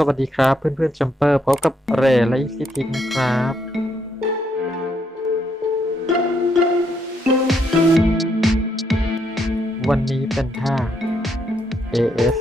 สวัสดีครับเพื่อนเพื่อนๆจัมเปอร์พบกับเรย์และอีซิทิกนะครับวันนี้เป็นท่า AS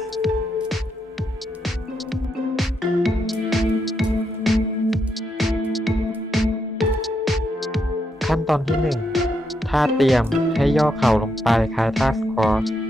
ขั้นตอนที่ 1 ท่าเตรียมให้ย่อเข่าลงไปคล้ายท่าสควอช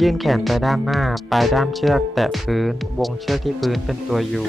ยื่นแขนไปด้านหน้า ปลายด้ามเชือกแตะพื้น วงเชือกที่พื้นเป็นตัวยู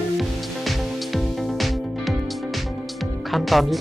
ขั้นตอนที่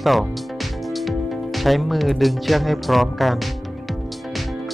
2 ใช้มือดึงเชือกให้พร้อมกัน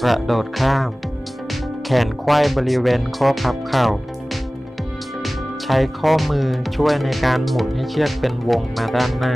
กระโดดข้าม แขนไขว้บริเวณข้อพับเข่า ใช้ข้อมือช่วยในการหมุนให้เชือกเป็นวงมาด้านหน้า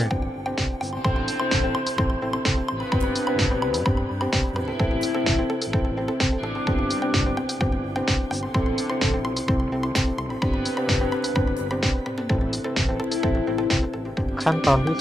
ขั้นตอนที่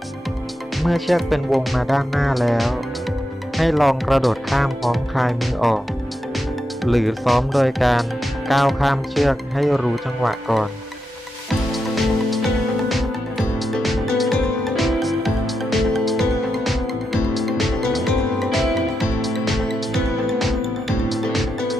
3 เมื่อเชือกเป็นวงมาด้านหน้าแล้ว ให้ลองกระโดดข้ามพร้อมคลายมือออก หรือซ้อมโดยการก้าวข้ามเชือกให้รู้จังหวะก่อน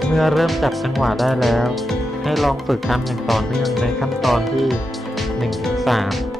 เมื่อเริ่มจับจังหวะได้แล้ว ให้ลองฝึกทำอย่างต่อเนื่องในขั้นตอนที่ 1-3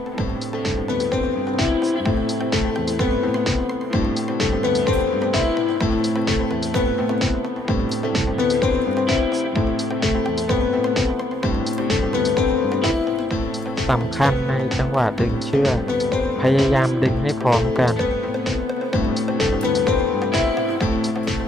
สำคัญในจังหวะดึงเชือก พยายามดึงให้พร้อมกัน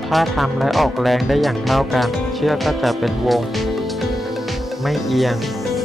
ถ้าทำและออกแรงได้อย่างเท่ากัน เชือกก็จะเป็นวง ไม่เอียง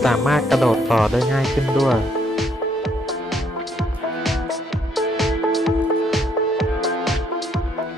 สามารถกระโดดต่อได้ง่ายขึ้นด้วย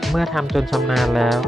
เมื่อทำจนชำนาญแล้ว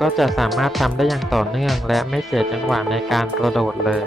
ก็จะสามารถทำได้อย่างต่อเนื่องและไม่เสียจังหวะในการกระโดดเลย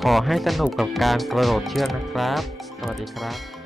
ขอให้สนุกกับการกระโดดเชือกนะครับ สวัสดีครับ